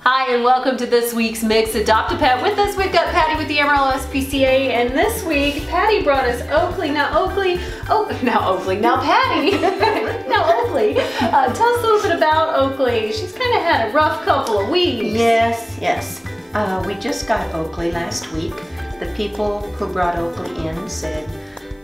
Hi and welcome to this week's Mix Adopt a Pet. With us we've got Patty with the Amarillo SPCA and this week Patty brought us Oakley. Now Oakley, oh now Oakley, now Patty, now Oakley. Uh, tell us a little bit about Oakley. She's kind of had a rough couple of weeks. Yes, yes. Uh, we just got Oakley last week. The people who brought Oakley in said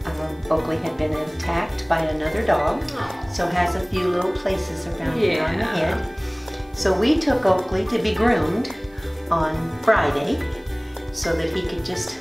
um, Oakley had been attacked by another dog, so has a few little places around here on the head. So we took Oakley to be groomed on Friday so that he could just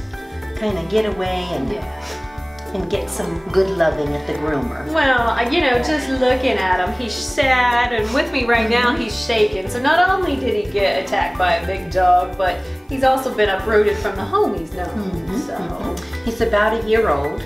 kind of get away and, Yeah. and get some good loving at the groomer. Well, you know, just looking at him, he's sad, and with me right now, mm-hmm. he's shaking. So not only did he get attacked by a big dog, but he's also been uprooted from the home he's known. Mm-hmm, so, mm-hmm. He's about a year old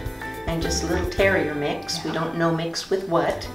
and just a little terrier mix. We don't know mixed with what.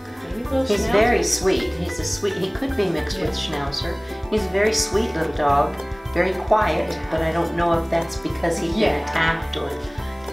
He's schnauzer. very sweet. He's a sweet, he could be mixed with Schnauzer. He's a very sweet little dog, very quiet, but I don't know if that's because he's Yeah. been attacked or,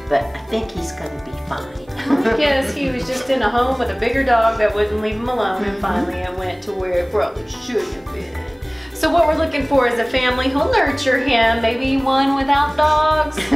but I think he's gonna be fine. Guess he was just in a home with a bigger dog that wouldn't leave him alone, Mm-hmm. and finally it went to where it probably shouldn't have been. So what we're looking for is a family who'll nurture him, maybe one without dogs,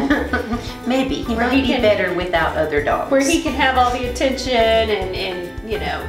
Maybe, he Where might he be can- better without other dogs. where he can have all the attention and, and you know,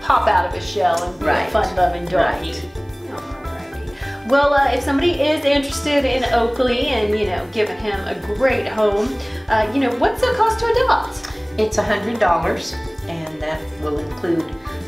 pop out of his shell and be a fun-loving doggy. Right. Well, uh, if somebody is interested in Oakley and you know giving him a great home, uh, you know what's the cost to adopt? It's a hundred dollars and that will include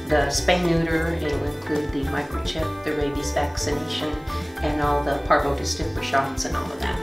the spay neuter, it'll include the microchip, the rabies vaccination, and all the parvo distemper shots and all of that.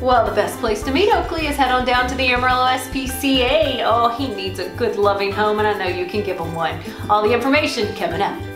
Well, the best place to meet Oakley is head on down to the Amarillo SPCA. Oh, he needs a good, loving home, and I know you can give him one. All the information coming up.